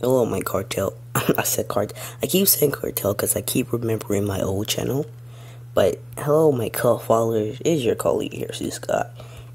Hello, my cartel. I said cart. I keep saying cartel because I keep remembering my old channel. But hello, my cult followers. Is your colleague here, C Scott?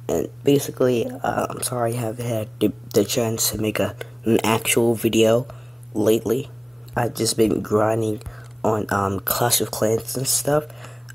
And basically, uh, I'm sorry I haven't had the, the chance to make a an actual video lately. I've just been grinding on um, Clash of Clans and stuff.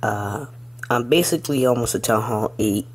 Uh, I'm basically almost a Town Hall 8.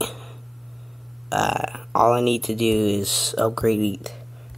Uh, all I need to do is upgrade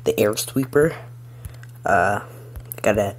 the Air Sweeper. Uh, gotta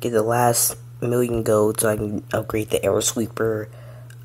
get the last million gold so I can upgrade the Air Sweeper.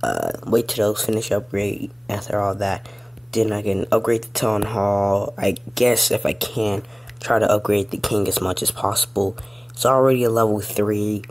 Uh, wait till those finish upgrade. After all that, then I can upgrade the Town Hall. I guess if I can, try to upgrade the King as much as possible. It's already a level 3,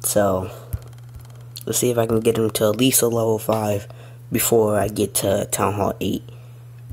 so let's see if I can get him to at least a level 5 before I get to Town Hall 8.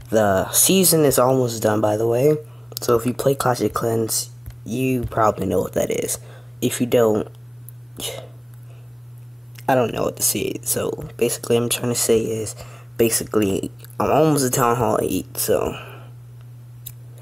The season is almost done, by the way. So if you play Clash of Clans, you probably know what that is. If you don't, I don't know what to say. So basically, I'm trying to say is basically I'm almost at Town Hall 8. So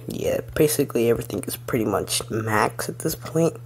yeah, basically everything is pretty much max at this point.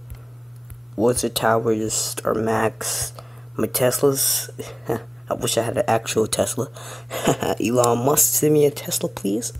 Wizard Towers are max. My Teslas. I wish I had an actual Tesla. Elon Musk send me a Tesla, please.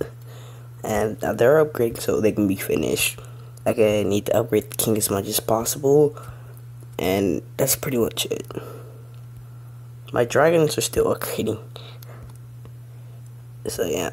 And they're upgrading so they can be finished. Like I need to upgrade the king as much as possible. And that's pretty much it. My dragons are still upgrading. So yeah.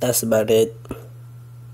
That's about it.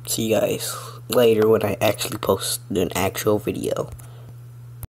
See you guys later when I actually post an actual video.